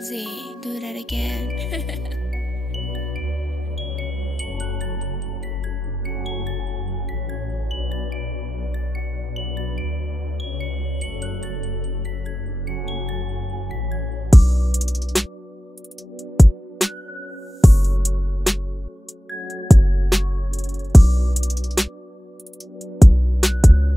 Do that again.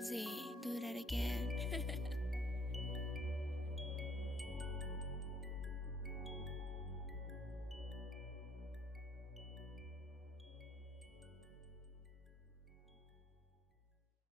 F